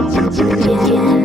Yeah.